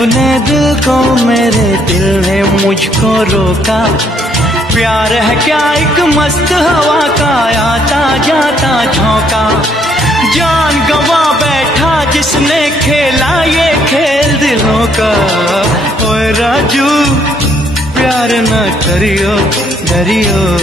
अपने दिल को मेरे दिल ने मुझको रोका। प्यार है क्या एक मस्त हवा का? आता जाता झोंका। जान गवा बैठा जिसने खेला ये खेल दिलों का। ओए राजू, प्यार न करियो, डरियो,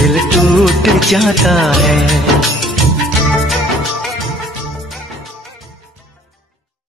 दिल टूट जाता है।